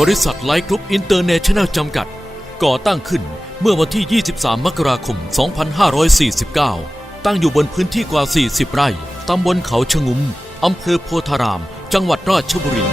บริษัทไลท์กรุ๊ปอินเตอร์เนชั่นแนลจำกัด ก่อตั้งขึ้นเมื่อวันที่ 23 มกราคม 2549 ตั้งอยู่บนพื้นที่กว่า 40 ไร่ ตำบลเขาชะงุม อำเภอโพธาราม จังหวัดราชบุรี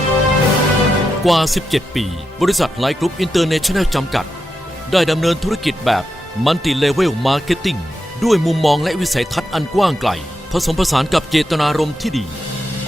กว่า 17 ปี บริษัทไลท์กรุ๊ปอินเตอร์เนชั่นแนลจำกัด ได้ดำเนินธุรกิจแบบมัลติเลเวลมาร์เก็ตติ้งด้วยมุมมองและวิสัยทัศน์อันกว้างไกล ผสมผสานกับเจตนารมณ์ที่ดี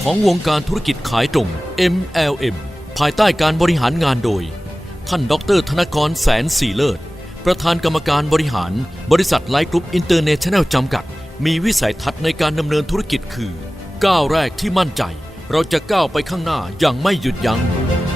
ของวงการธุรกิจขายตรง MLM ภายใต้การบริหารงานโดย ท่านดร ธนกรแสนสีเลิศ ประธานกรรมการบริหาร บริษัทไลท์กรุ๊ปอินเตอร์เนชั่นแนลจำกัด มีวิสัยทัศน์ในการดำเนินธุรกิจคือ ก้าวแรกที่มั่นใจ เราจะก้าวไปข้างหน้าอย่างไม่หยุดยัง้ง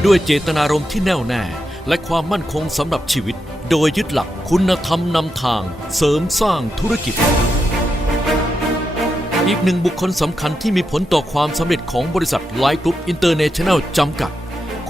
ด้วยเจตนารมณ์ที่แน่วแน่ และความมั่นคงสำหรับชีวิต โดยยึดหลักคุณธรรมนำทาง เสริมสร้างธุรกิจอีกหนึ่งบุคคลสำคัญที่มีผลต่อความสำเร็จของบริษัทไลท์กรุ๊ปอินเตอร์เนชั่นแนลจำกัด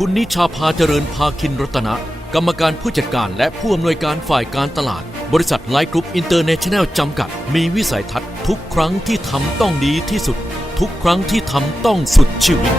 คุณนิชาพาเจริญพาคินรัตนะ กรรมการผู้จัดการและผู้อำนวยการฝ่ายการตลาด บริษัทไลท์กรุ๊ปอินเตอร์เนชั่นแนลจำกัด มีวิสัยทัศน์ทุกครั้งที่ทำต้องดีที่สุด ทุกครั้งที่ทำต้องสุดชีวิต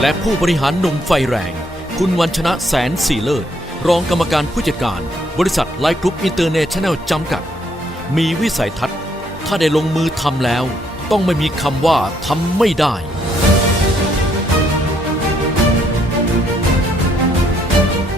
และผู้บริหารหนุ่มไฟแรง คุณวันชนะแสนสีเลิศ รองกรรมการผู้จัดการ บริษัทไลท์กรุ๊ปอินเตอร์เนชั่นแนลจำกัด มีวิสัยทัศน์ ถ้าได้ลงมือทำแล้ว ต้องไม่มีคำว่าทำไม่ได้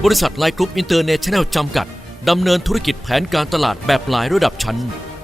บริษัทไลท์กรุ๊ปอินเตอร์เนชั่นแนลจำกัด ดำเนินธุรกิจแผนการตลาดแบบหลายระดับชั้น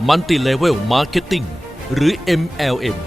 Multi Level Marketing หรือ MLM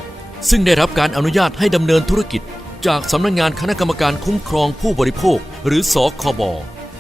ซึ่งได้รับการอนุญาตให้ดำเนินธุรกิจ จากสำนักงานคณะกรรมการคุ้มครองผู้บริโภค หรือสคบ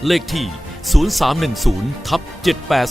เลขที่ 0310ทับ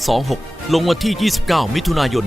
7826 ลงวันที่ 29 มิถุนายน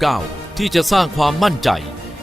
2549 ที่จะสร้างความมั่นใจ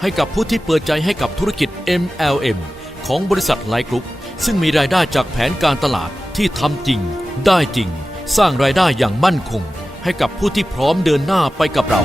ให้กับผู้ที่เปิดใจให้กับธุรกิจ MLM ของบริษัทไลท์กรุ๊ป ซึ่งมีรายได้จากแผนการตลาดที่ทำจริง ได้จริง สร้างรายได้อย่างมั่นคง ให้กับผู้ที่พร้อมเดินหน้าไปกับเรา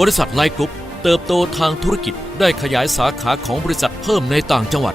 บริษัทไลท์กรุ๊ปเติบโตทางธุรกิจได้ขยายสาขาของบริษัทเพิ่มในต่างจังหวัด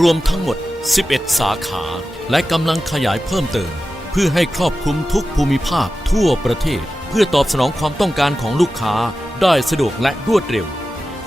รวมทั้งหมด 11 สาขา และกำลังขยายเพิ่มเติม เพื่อให้ครอบคลุมทุกภูมิภาคทั่วประเทศ เพื่อตอบสนองความต้องการของลูกค้าได้สะดวกและรวดเร็ว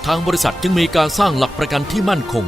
ทางบริษัทจึงมีการสร้างหลักประกันที่มั่นคง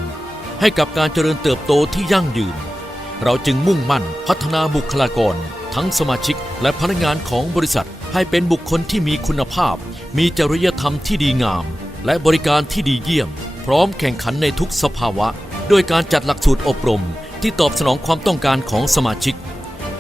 ให้กับการเจริญเติบโตที่ยั่งยืน เราจึงมุ่งมั่นพัฒนาบุคลากร ทั้งสมาชิกและพนักงานของบริษัท ให้เป็นบุคคลที่มีคุณภาพ มีจริยธรรมที่ดีงาม และบริการที่ดีเยี่ยม พร้อมแข่งขันในทุกสภาวะ ด้วยการจัดหลักสูตรอบรม ที่ตอบสนองความต้องการของสมาชิก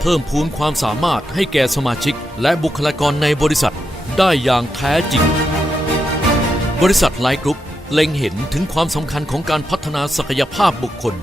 เพิ่มพูนความสามารถให้แก่สมาชิก และบุคลากรในบริษัท ได้อย่างแท้จริง บริษัทไลท์กรุ๊ป เล็งเห็นถึงความสำคัญของการพัฒนาศักยภาพบุคคล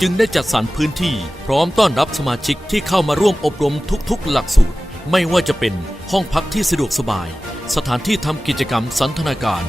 จึงได้จัดสรรพื้นที่ พร้อมต้อนรับสมาชิกที่เข้ามาร่วมอบรมทุกๆ หลักสูตร ไม่ว่าจะเป็นห้องพักที่สะดวกสบาย สถานที่ทำกิจกรรมสันทนาการ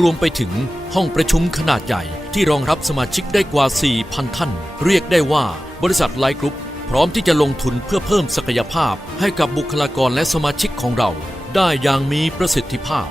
รวมไปถึงห้องประชุมขนาดใหญ่ที่รองรับสมาชิกได้กว่า 4,000 ท่าน เรียกได้ว่าบริษัทไลท์กรุ๊ปพร้อมที่จะลงทุนเพื่อเพิ่มศักยภาพให้กับบุคลากรและสมาชิกของเรา ได้อย่างมีประสิทธิภาพ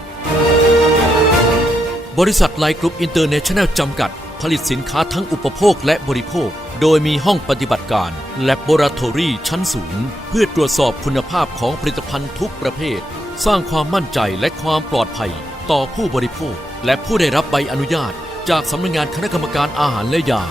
บริษัทไลกรุ๊ปอินเตอร์เนชั่นแนลจำกัด ผลิตสินค้าทั้งอุปโภคและบริโภค โดยมีห้องปฏิบัติการ Laboratory ชั้นสูง เพื่อตรวจสอบคุณภาพของผลิตภัณฑ์ทุกประเภท สร้างความมั่นใจและความปลอดภัย ต่อผู้บริโภค และผู้ได้รับใบอนุญาต จากสำนักงานคณะกรรมการอาหารและยา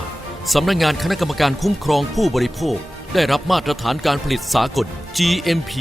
สำนักงานคณะกรรมการคุ้มครองผู้บริโภค ได้รับมาตรฐานการผลิตสากล GMP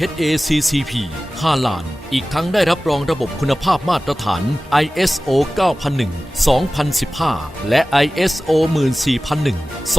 HACCP 5ล้าน อีกทั้งได้รับรองระบบคุณภาพมาตรฐาน ISO 9001 2015 และ ISO 14001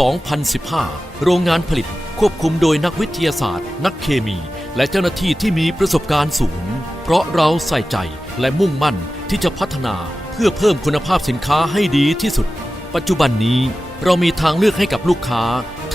2015 โรงงานผลิตควบคุมโดยนักวิทยาศาสตร์ นักเคมี และเจ้าหน้าที่ที่มีประสบการณ์สูง เพราะเราใส่ใจและมุ่งมั่นที่จะพัฒนาเพื่อเพิ่มคุณภาพสินค้าให้ดีที่สุด ปัจจุบันนี้เรามีทางเลือกให้กับลูกค้า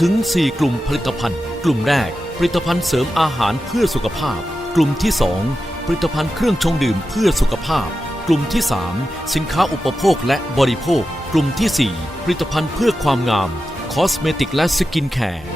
ถึง 4 กลุ่มผลิตภัณฑ์ กลุ่มแรก ผลิตภัณฑ์เสริมอาหารเพื่อสุขภาพ กลุ่มที่ 2 ผลิตภัณฑ์เครื่องชงดื่มเพื่อสุขภาพ กลุ่มที่ 3 สินค้าอุปโภคและบริโภค กลุ่มทีสี่ 4 ผลิตภัณฑ์เพื่อความงาม คอสเมติกและสกินแคร์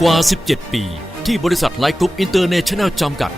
กว่า 17 ปี ที่บริษัทไลท์กรุ๊ปอินเตอร์เนชั่นแนลจำกัด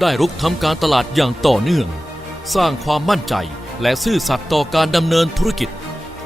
ได้รุกทำการตลาดอย่างต่อเนื่อง สร้างความมั่นใจและซื่อสัตย์ต่อการดำเนินธุรกิจ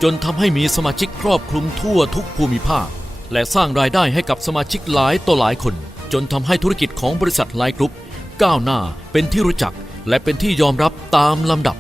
จนทำให้มีสมาชิกครอบคลุมทั่วทุกภูมิภาค และสร้างรายได้ให้กับสมาชิกหลายต่อหลายคน จนทำให้ธุรกิจของบริษัทไลท์กรุ๊ปก้าวหน้าเป็นที่รู้จัก และเป็นที่ยอมรับตามลำดับ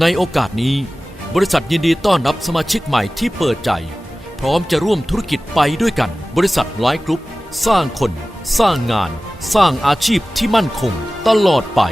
ในโอกาสนี้ บริษัทยินดีต้อนรับสมาชิกใหม่ที่เปิดใจ พร้อมจะร่วมธุรกิจไปด้วยกัน บริษัทไลฟ์กรุ๊ปสร้างคน สร้างงาน สร้างอาชีพที่มั่นคง ตลอดไป